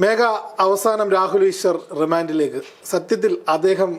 മേഘ അവസാനം രാഹുൽ ഈശ്വർ റിമാൻഡിലേക്ക്. സത്യത്തിൽ അദ്ദേഹം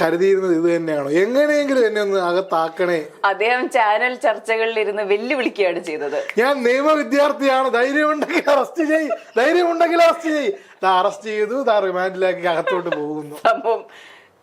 കരുതിയിരുന്നത് ഇത് തന്നെയാണോ? എങ്ങനെയെങ്കിലും എന്നെ ഒന്ന് അകത്താക്കണേ. അദ്ദേഹം ചാനൽ ചർച്ചകളിൽ ഇരുന്ന് വെല്ലുവിളിക്കുകയാണ് ചെയ്തത്. ഞാൻ നിയമ വിദ്യാർത്ഥിയാണ് ധൈര്യമുണ്ടെങ്കിൽ അറസ്റ്റ് ചെയ് ധൈര്യമുണ്ടെങ്കിൽ അറസ്റ്റ് ചെയ് അറസ്റ്റ് ചെയ്തു. ദാ റിമാൻഡിലേക്ക് അകത്തോട്ട് പോകുന്നു. സംഭവം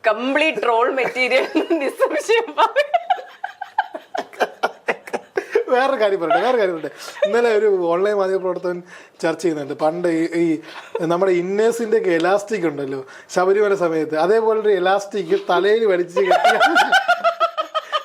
കംപ്ലീറ്റ് റോൾ മെറ്റീരിയൽ നിസ്സംശയം. വേറൊരു കാര്യം പറയട്ടെ വേറെ കാര്യം പറയട്ടെ. ഇന്നലെ ഒരു ഓൺലൈൻ മാധ്യമപ്രവർത്തകൻ ചർച്ച ചെയ്യുന്നുണ്ട്. പണ്ട് ഈ- നമ്മുടെ ഇന്നേഴ്സിന്റെ ഒക്കെ എലാസ്റ്റിക് ഉണ്ടല്ലോ ശബരിമല സമയത്ത്. അതേപോലെ ഒരു എലാസ്റ്റിക് തലയിൽ വലിച്ച് കെട്ടി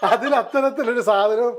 അതിൽ അത്തരത്തിലൊരു സാധനം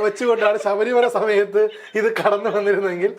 വെച്ചുകൊണ്ടാണ് ശബരിമല സമയത്ത് ഇത് കടന്നു വന്നിരുന്നെങ്കിൽ.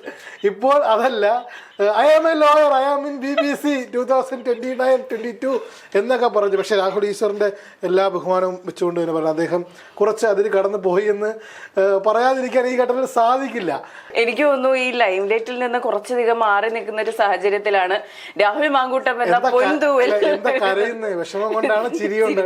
ഇപ്പോൾ അതല്ല. I am a lawyer I am in B B C two thousand twenty nine twenty two എന്നൊക്കെ പറഞ്ഞു. പക്ഷേ രാഹുൽ ഈശ്വറിന്റെ എല്ലാ ബഹുമാനവും വെച്ചുകൊണ്ട് തന്നെ പറഞ്ഞു. അദ്ദേഹം കുറച്ച് അതിൽ കടന്നു പോയി എന്ന് പറയാതിരിക്കാൻ ഈ ഘട്ടത്തിൽ സാധിക്കില്ല. എനിക്ക് തോന്നുന്നു ഈ ലൈം ലൈറ്റിൽ നിന്ന് കുറച്ചധികം മാറി നിൽക്കുന്ന ഒരു സാഹചര്യത്തിലാണ് രാഹുൽ മാങ്കൂട്ടം എന്ന എന്താ ക- എന്താ കരയുന്നത് വിഷമം കൊണ്ടാണ് ചിരി കൊണ്ട്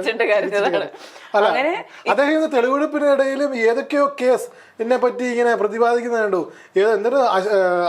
അങ്ങനെ അദ്ദേഹം തെളിവെടുപ്പിനിടയിലും ഏതൊക്കെയോ കേസ്. എന്നെ പറ്റി ഇങ്ങനെ പ്രതിപാദിക്കുന്നത് കണ്ടു. ഏത് എന്നിട്ട്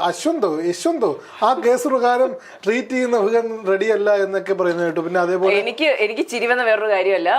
അശ്വന്തോ യശ്വന്തോ ആ കേസ് പ്രകാരം ട്രീറ്റ് ചെയ്യുന്ന മുഖം റെഡിയല്ല എന്നൊക്കെ പറയുന്നത് കേട്ടു. പിന്നെ അതേപോലെ എനിക്ക് എനിക്ക് ചിരിവെന്ന വേറൊരു കാര്യമല്ല.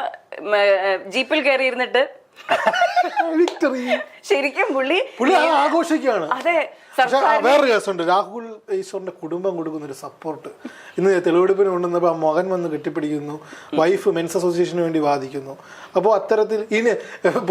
ജീപ്പിൽ കയറി ഇരുന്നിട്ട് വിക്ടറി ശരിക്കും പുള്ളി പുള്ളി ആഘോഷിക്കുകയാണ്. അതെ പക്ഷെ വേറെ കേസുണ്ട്. രാഹുൽ ഈശ്വറിന്റെ കുടുംബം കൊടുക്കുന്ന ഒരു സപ്പോർട്ട് ഇന്ന് തെളിവെടുപ്പിന് കൊണ്ടുവന്നപ്പോൾ ആ മകൻ വന്ന് കെട്ടിപ്പിടിക്കുന്നു. വൈഫ് മെൻസ് അസോസിയേഷന് വേണ്ടി വാദിക്കുന്നു. അപ്പോൾ അത്തരത്തിൽ ഇനി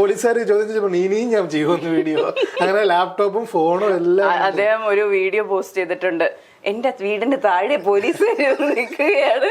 പോലീസുകാർ ചോദ്യം ചെയ്യുമ്പോൾ ഇനിയും ഞാൻ ചെയ്യുമെന്ന് വീഡിയോ. അങ്ങനെ ലാപ്ടോപ്പും ഫോണും എല്ലാം അദ്ദേഹം ഒരു വീഡിയോ പോസ്റ്റ് ചെയ്തിട്ടുണ്ട്. എന്റെ വീടിന്റെ താഴെ പോലീസ് നിൽക്കുകയാണ്.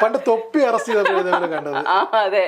പണ്ട് തൊപ്പി അറസ്റ്റ് ചെയ്തപ്പോൾ ഇതേപോലെ കണ്ടത്. ആ അതെ.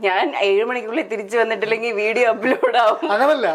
ഞാൻ ഏഴു മണിക്കുള്ളിൽ തിരിച്ചു വന്നിട്ടില്ലെങ്കിൽ വീഡിയോ അപ്ലോഡ് ആവും. അങ്ങനല്ല.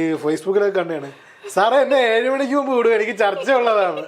ഈ ഫേസ്ബുക്കിലൊക്കെ കണ്ടാണ് സാറേ എന്നെ ഏഴ് മണിക്ക് മുമ്പ് വിടും. എനിക്ക് ചർച്ച ഉള്ളതാണ്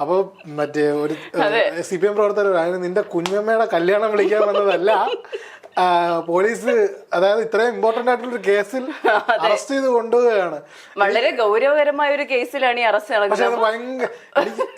അപ്പൊ മറ്റേ ഒരു സി പി എം പ്രവർത്തകർ നിന്റെ കുഞ്ഞമ്മയുടെ കല്യാണം വിളിക്കാൻ വന്നതല്ല പോലീസ് അതായത് ഇത്രയും ഇമ്പോർട്ടന്റ് ആയിട്ടുള്ള ഒരു കേസിൽ അറസ്റ്റ് ചെയ്ത് കൊണ്ടുപോവുകയാണ്. വളരെ ഗൗരവകരമായ ഒരു കേസിലാണ് ഈ അറസ്റ്റ് പക്ഷെ നടക്കുന്നത് ഭയങ്കര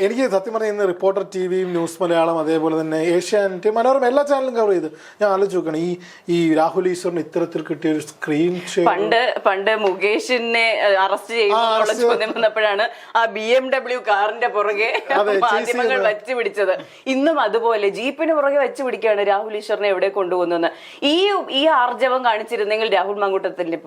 എനിക്ക് സത്യം പറഞ്ഞ ഇന്ന് റിപ്പോർട്ടർ ടി വിയും ന്യൂസ് മലയാളം അതേപോലെ തന്നെ ഏഷ്യാനെറ്റ് മനോരമ എല്ലാ ചാനലും കവർ ചെയ്ത്. ഞാൻ ആലോചിച്ച് നോക്കണം. ഈ ഈ രാഹുൽ ഈശ്വറിന് ഇത്തരത്തിൽ കിട്ടിയ ഒരു സ്ക്രീൻ പണ്ട് പണ്ട് മുകേഷിനെ അറസ്റ്റ് ചെയ്യുന്ന ചോദ്യം വന്നപ്പോഴാണ് ആ ബി എം ഡബ്ല്യു കാറിന്റെ പുറകെ മാധ്യമങ്ങൾ. വച്ചു പിടിച്ചത്. ഇന്നും അതുപോലെ ജീപ്പിന് പുറകെ വെച്ച് പിടിക്കുകയാണ് രാഹുൽ ഈശ്വറിനെ എവിടെ കൊണ്ടുപോകുന്നത് ഈ ഈ ആർജവം കാണിച്ചിരുന്നെങ്കിൽ രാഹുൽ മാങ്കൂട്ടത്തിന്റെ രാഹുൽ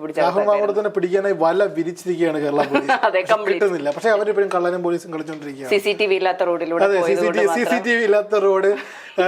പിടിച്ച മാങ്കുടത്തിനെ പിടിക്കാനായി വല വിരിച്ചിരിക്കുകയാണ് കേരള അതെ കിട്ടുന്നില്ല. പക്ഷെ അവരിപ്പോഴും കള്ളനും പോലീസും കളിച്ചോണ്ടിരിക്കുകയാണ്. സി സി ടി വി ഇല്ലാത്ത റോഡിലൂടെ അതെ സി സി പോയതുകൊണ്ട് T C C T V ഇല്ലാത്ത റോഡ് ആ,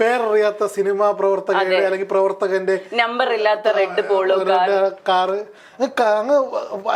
പേരറിയാത്ത സിനിമാ പ്രവർത്തകന്റെ അല്ലെങ്കിൽ പ്രവർത്തകന്റെ നമ്പർ ഇല്ലാത്ത റെഡ് പോളോ കാർ. കാറ്. അങ്ങ്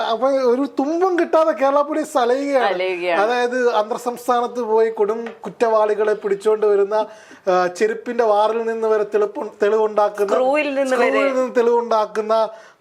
അപ്പൊ ഒരു തുമ്പും കിട്ടാതെ കേരള പോലീസ് അലയുകയാണ് അലയുകയാണ്. അതായത് അന്തർ സംസ്ഥാനത്ത് പോയി കൊടും കുറ്റവാളികളെ പിടിച്ചോണ്ട് വരുന്ന ആ, ചെരുപ്പിന്റെ വാറിൽ നിന്ന് വരെ തെളിപ്പ് തെളിവുണ്ടാക്കുന്ന സ്ക്രൂവിൽ നിന്ന് സ്ക്രൂവിൽ നിന്ന് തെളിവുണ്ടാക്കുന്ന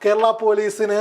കേരള പോലീസിന്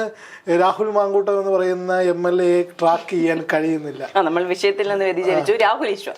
രാഹുൽ മാങ്കൂട്ടം എന്ന് പറയുന്ന എം എൽ എ ട്രാക്ക് ചെയ്യാൻ കഴിയുന്നില്ല. നമ്മൾ വിഷയത്തിൽ നിന്ന് വ്യതിചരിച്ചു രാഹുൽ ഈശ്വർ.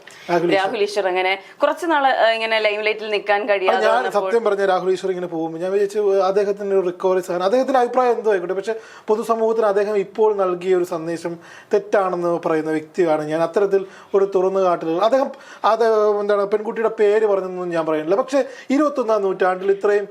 രാഹുൽ ഈശ്വർ. അങ്ങനെ കുറച്ച് നാൾ ഇങ്ങനെ ലൈം ലൈറ്റിൽ നിൽക്കാൻ കഴിയാതെ ഞാൻ സത്യം പറഞ്ഞ രാഹുൽ ഈശ്വർ ഇങ്ങനെ പോകുമ്പോൾ ഞാൻ വിചാരിച്ചു അദ്ദേഹത്തിന് ഒരു റിക്കവറി സാധനം. അദ്ദേഹത്തിന്റെ അഭിപ്രായം എന്തോ ആയിക്കോട്ടെ. പക്ഷെ പൊതുസമൂഹത്തിന് അദ്ദേഹം ഇപ്പോൾ നൽകിയ ഒരു സന്ദേശം തെറ്റാണെന്ന് പറയുന്ന വ്യക്തിയാണ് ഞാൻ. അത്തരത്തിൽ ഒരു തുറന്നു കാട്ടലുകൾ അദ്ദേഹം അത് എന്താണ് പെൺകുട്ടിയുടെ പേര് പറഞ്ഞൊന്നും ഞാൻ പറയുന്നില്ല. പക്ഷെ ഇരുപത്തൊന്നാം നൂറ്റാണ്ടിൽ ഇത്രയും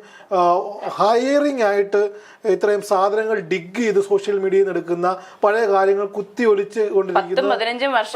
ഹയറിംഗ് ആയിട്ട് ഇത്രയും സാധനങ്ങൾ ഡിഗ് ചെയ്ത് സോഷ്യൽ മീഡിയയിൽ നിന്ന് എടുക്കുന്ന പഴയ കാര്യങ്ങൾ കുത്തി ഒലിച്ച് കൊണ്ടിരിക്കുന്ന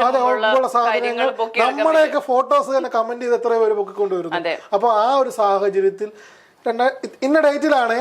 അതെ സാധനങ്ങൾ നമ്മുടെയൊക്കെ ഫോട്ടോസ് തന്നെ കമന്റ് ചെയ്ത് എത്ര പേര് പൊക്കിക്കൊണ്ടുവരുന്നു. കൊണ്ടുവരുന്നു അപ്പൊ ആ ഒരു സാഹചര്യത്തിൽ ഇന്ന ഡേറ്റിലാണ്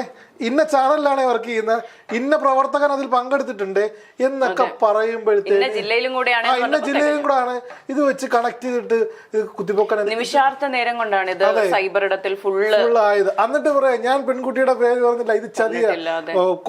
ഇന്ന ചാനലിലാണ് വർക്ക് ചെയ്യുന്നത്. ഇന്ന പ്രവർത്തകൻ അതിൽ പങ്കെടുത്തിട്ടുണ്ട് എന്നൊക്കെ പറയുമ്പോഴത്തേക്ക് ഇന്ന ജില്ലയിലും കൂടെയാണ് ഇത് വെച്ച് കണക്ട് ചെയ്തിട്ട് ഇത് നിമിഷാർത്ഥ നേരം കൊണ്ടാണ് ഇത് സൈബർ ഇടത്തിൽ ഫുള്ള് ആയത്. എന്നിട്ട് പറയാം ഞാൻ പെൺകുട്ടിയുടെ പേര് പറഞ്ഞില്ല ഇത് ചതിയ.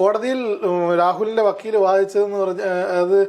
കോടതിയിൽ രാഹുലിന്റെ വക്കീൽ വാദിച്ചതെന്ന് പറഞ്ഞ അത്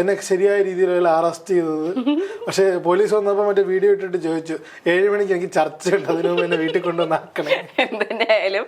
എന്നെ ശരിയായ രീതിയിലല്ല അറസ്റ്റ് ചെയ്തത്. പക്ഷെ പോലീസ് വന്നപ്പോൾ മറ്റേ വീഡിയോ ഇട്ടിട്ട് ചോദിച്ചു ഏഴ് മണിക്ക് എനിക്ക് ചർച്ചയുണ്ട് അതിനു മുമ്പ് എന്നെ വീട്ടിൽ കൊണ്ടുവന്നാക്കണേ എന്തായാലും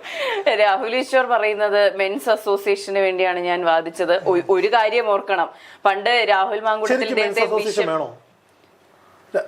രാഹുൽ ഈശ്വർ പറയുന്നത് മെൻസ് അസോസിയേഷന് വേണ്ടിയാണ് ഞാൻ വാദിച്ചത്. ഒരു കാര്യം ഓർക്കണം. പണ്ട് രാഹുൽ മാങ്കുടത്തിൽ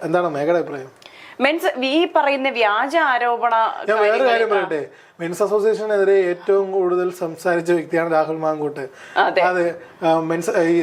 എന്താണ് മേഘയുടെ അഭിപ്രായം? മെൻസ് ഈ പറയുന്ന വ്യാജ ആരോപണ ഞാൻ വേറെ കാര്യം പറയട്ടെ. മെൻസ് അസോസിയേഷനെതിരെ ഏറ്റവും കൂടുതൽ സംസാരിച്ച വ്യക്തിയാണ് രാഹുൽ മാങ്കൂട്ട്. അതെ. മെൻസ് ഈ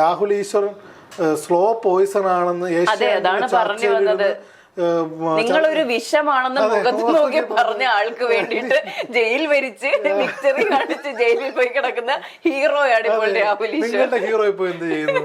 രാഹുൽ ഈശ്വർ സ്ലോ പോയിസൺ ആണെന്ന് ഏഷ്യ അതാണ് നിങ്ങളൊരു വിഷമാണെന്ന് മുഖത്ത് നോക്കി പറഞ്ഞ ആൾക്ക് വേണ്ടിട്ട് ജയിൽ വരിച്ച് മിക്സറി കാണിച്ച് ജയിലിൽ പോയി കിടക്കുന്ന ഹീറോയാണ് ഇപ്പോൾ രാഹുൽ നിങ്ങളുടെ ഹീറോ ഇപ്പൊ എന്ത് ചെയ്യുന്നു?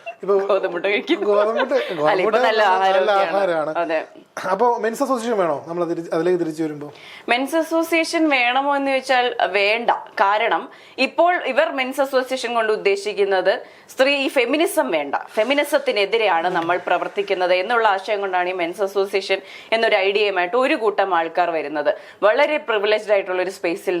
ഗോതമ്പുട്ട നല്ല ആഹാരമാണ്. അതെ. അപ്പൊ മെൻസ് അസോസിയേഷൻ വേണോ? നമ്മൾ അതിലേക്ക് തിരിച്ചു വരുമ്പോ? മെൻസ് അസോസിയേഷൻ വേണമോ എന്ന് ചോദിച്ചാൽ വേണ്ട. കാരണം ഇപ്പോൾ ഇവർ മെൻസ് അസോസിയേഷൻ കൊണ്ട് ഉദ്ദേശിക്കുന്നത് സ്ത്രീ ഈ ഫെമിനിസം വേണ്ട. ഫെമിനിസത്തിനെതിരെയാണ് നമ്മൾ പ്രവർത്തിക്കുന്നത് എന്നുള്ള ആശയം കൊണ്ടാണ് ഈ മെൻസ് അസോസിയേഷൻ എന്നൊരു ഐഡിയയുമായിട്ട് ഒരു കൂട്ടം ആൾക്കാർ വരുന്നത്. വളരെ പ്രിവിലേജ്ഡ് ആയിട്ടുള്ള ഒരു സ്പേസിൽ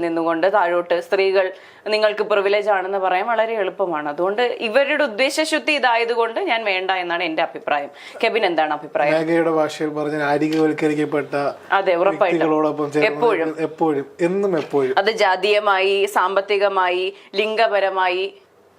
നിന്നുകൊണ്ട് താഴോട്ട് സ്ത്രീകൾ നിങ്ങൾക്ക് പ്രിവിലേജ് ആണെന്ന് പറയാൻ വളരെ എളുപ്പമാണ്. അതുകൊണ്ട് ഇവരുടെ ഉദ്ദേശശുദ്ധി ഇതായതുകൊണ്ട് ഞാൻ വേണ്ട എന്നാണ് എന്റെ അഭിപ്രായം. കെബിൻ എന്താണ് അഭിപ്രായം? മേഘയുടെ ഭാഷയിൽ പറഞ്ഞ ആരികവൽക്കരിക്കപ്പെട്ട അതെ ഉറപ്പായിട്ടും. എപ്പോഴും. എപ്പോഴും. എന്നും എപ്പോഴും. അത് ജാതീയമായി സാമ്പത്തികമായി ലിംഗപരമായി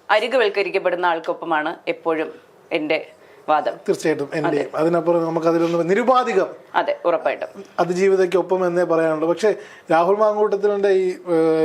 അരികുവൽക്കരിക്കപ്പെടുന്ന ആൾക്കൊപ്പമാണ് എപ്പോഴും എന്റെ വാദം തീർച്ചയായിട്ടും എന്റെയും. അതിനപ്പുറം നമുക്ക് അതിലൊന്ന് നിരുപാധികം അതെ ഉറപ്പായിട്ടും. അതിജീവിതയ്ക്കൊപ്പം എന്നേ പറയാനുള്ളൂ. പക്ഷേ രാഹുൽ മാങ്കൂട്ടത്തിന്റെ ഈ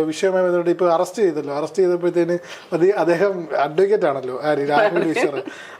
വിഷയമായി ബന്ധപ്പെട്ട് ഇപ്പോൾ അറസ്റ്റ് ചെയ്തല്ലോ. അറസ്റ്റ് ചെയ്തപ്പോഴത്തേന് അത് അദ്ദേഹം അഡ്വക്കേറ്റ് ആണല്ലോ. ആര്? രാഹുൽ ഈശ്വർ.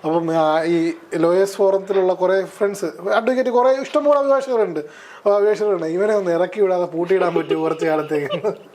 അപ്പം ഈ ലോയേഴ്സ് ഫോറത്തിലുള്ള കുറേ ഫ്രണ്ട്സ് അഡ്വക്കേറ്റ് കുറേ ഇഷ്ടംപോലെ അഭിഭാഷകരുണ്ട്. അഭിഭാഷകരുണ്ട്. ഇവനെ ഒന്ന് ഇറക്കി വിടാതെ പൂട്ടിയിടാൻ പറ്റുമോ കുറച്ച് കാലത്തേക്ക്?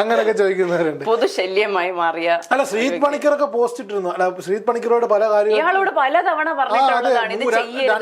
അങ്ങനെയൊക്കെ ചോദിക്കുന്നവരുണ്ട്. പൊതുശല്യമായി മാറിയ അല്ല ശ്രീത് പണിക്കറൊക്കെ പോസ്റ്റ് ഇട്ടിരുന്നു. അല്ല ശ്രീത് പണിക്കറോട് പല കാര്യങ്ങളും ഇയാളോട് പലതവണ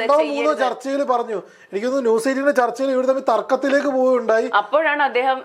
രണ്ടോ മൂന്നോ ചർച്ചയിൽ പറഞ്ഞു. എനിക്കൊന്ന് ന്യൂസ് എയ്റ്റീന്റെ ചർച്ചയിൽ ഇവർ തമ്മിൽ തർക്കത്തിലേക്ക് പോവുകയുണ്ടായി. അപ്പോഴാണ് അദ്ദേഹം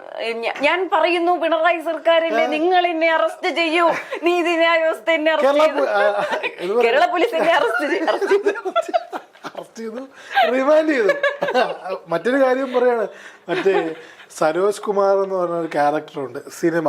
ഞാൻ പറയുന്നു പിണറായി സർക്കാരില്ലേ നിങ്ങൾ എന്നെ അറസ്റ്റ് ചെയ്യൂ. നീതിന്യായ വ്യവസ്ഥ എന്നെ കേരള പോലീസ് എന്നെ അറസ്റ്റ് ചെയ്യും. അറസ്റ്റ് ചെയ്തു. റിമാൻഡ് ചെയ്തു. മറ്റൊരു കാര്യം പറയാണ്. മറ്റേ സരോജ് കുമാർ എന്ന് പറഞ്ഞ ഒരു ക്യാരക്ടറുണ്ട് സിനിമ.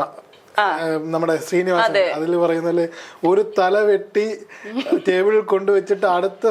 നമ്മുടെ ശ്രീനിവാസൻ. അതിൽ പറയുന്നതിൽ ഒരു തല വെട്ടി ടേബിളിൽ കൊണ്ടുവച്ചിട്ട് അടുത്ത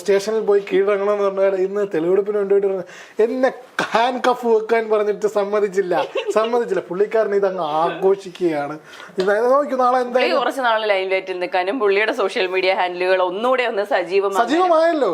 സ്റ്റേഷനിൽ പോയി കീഴടങ്ങണം എന്ന് പറഞ്ഞാൽ ഇന്ന് തെളിവെടുപ്പിന് വേണ്ടിയിട്ട് പറഞ്ഞു, എന്നെ ഹാൻഡ് കഫ് വെക്കാൻ പറഞ്ഞിട്ട് സമ്മതിച്ചില്ല. സമ്മതിച്ചില്ല. പുള്ളിക്കാരൻ ഇതങ്ങ് ആഘോഷിക്കുകയാണ്. ഇത് നോക്കൂ നാളെ എന്താ പുള്ളി കുറച്ച് നാൾ ലൈൻ ലൈറ്റിൽ നിൽക്കാനും പുള്ളിയുടെ സോഷ്യൽ മീഡിയ ഹാൻഡിലുകൾ ഒന്നുകൂടെ ഒന്ന് സജീവം സജീവമായല്ലോ.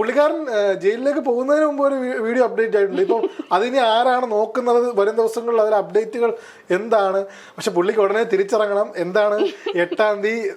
പുള്ളിക്കാരൻ ജയിലിലേക്ക് പോകുന്നതിന് മുമ്പ് ഒരു വീഡിയോ അപ്ഡേറ്റ് ആയിട്ടുണ്ട്. ഇപ്പം അതിനി ആരാണ് നോക്കുന്നത് വരും ദിവസങ്ങളിൽ അതിൽ അപ്ഡേറ്റുകൾ എന്താണ്? പക്ഷെ പുള്ളിക്ക് ഉടനെ തിരിച്ചിറങ്ങണം. എന്താണ്? എട്ടാം തീയതി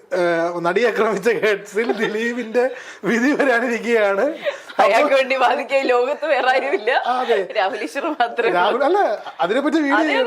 നടിയാക്രമിച്ച കേസിൽ ദിലീപിന്റെ വിധി വരാനിരിക്കുകയാണ്. അയാൾക്ക് വേണ്ടി ബാധിക്കാൻ ലോകത്ത് വേറെ ആരുമില്ല. രാഹുൽ ഈശ്വർ മാത്രമേ രാഹുൽ അല്ല അതിനെപ്പറ്റി വീഡിയോ.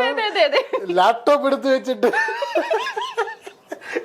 ലാപ്ടോപ്പ് എടുത്ത് വെച്ചിട്ട്.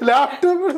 ലാപ്ടോപ്പ്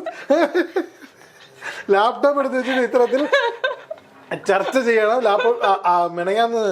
ലാപ്ടോപ്പ് എടുത്ത് വെച്ചിട്ട് ഇത്തരത്തിൽ ചർച്ച ചെയ്യണം. ലാപ്ടോപ്പ് മെനയാന്ന്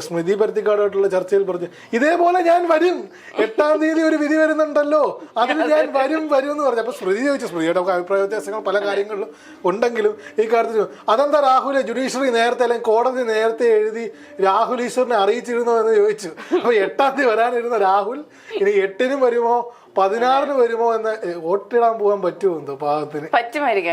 സ്മൃതി പരുത്തിക്കാടുമായിട്ടുള്ള ചർച്ചയിൽ പറഞ്ഞു ഇതേപോലെ ഞാൻ വരും. എട്ടാം തീയതി ഒരു വിധി വരുന്നുണ്ടല്ലോ. അതിന് ഞാൻ വരും വരും എന്ന് പറഞ്ഞു. അപ്പൊ സ്മൃതി ചോദിച്ചു സ്മൃതിയുടെ അഭിപ്രായ വ്യത്യാസങ്ങൾ പല കാര്യങ്ങളിലും ഉണ്ടെങ്കിലും ഈ കാര്യത്തിൽ അതെന്താ രാഹുലെ ജുഡീഷ്യറി നേരത്തെ അല്ലെങ്കിൽ കോടതി നേരത്തെ എഴുതി രാഹുൽ ഈശ്വറിനെ അറിയിച്ചിരുന്നോ? എന്ന് ചോദിച്ചു. അപ്പൊ എട്ടാം തീയതി വരാനിരുന്ന രാഹുൽ ഇനി എട്ടിനും വരുമോ? പതിനാറിന് വരുമോ എന്ന് വോട്ടിടാൻ പോകാൻ പറ്റുമോ എന്തോ പാകത്തിന് പറ്റുമായിരിക്കും.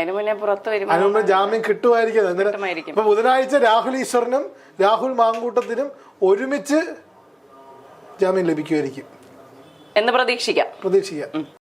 അതിന് മുന്നേ പുറത്ത് വരുമോ അതിന് ജാമ്യം കിട്ടുമായിരിക്കും. ഇപ്പൊ ബുധനാഴ്ച രാഹുൽ ഈശ്വറിനും രാഹുൽ മാങ്കൂട്ടത്തിനും ഒരുമിച്ച് ജാമ്യം ലഭിക്കുമായിരിക്കും. എന്ന് പ്രതീക്ഷിക്കാം. പ്രതീക്ഷിക്കാം.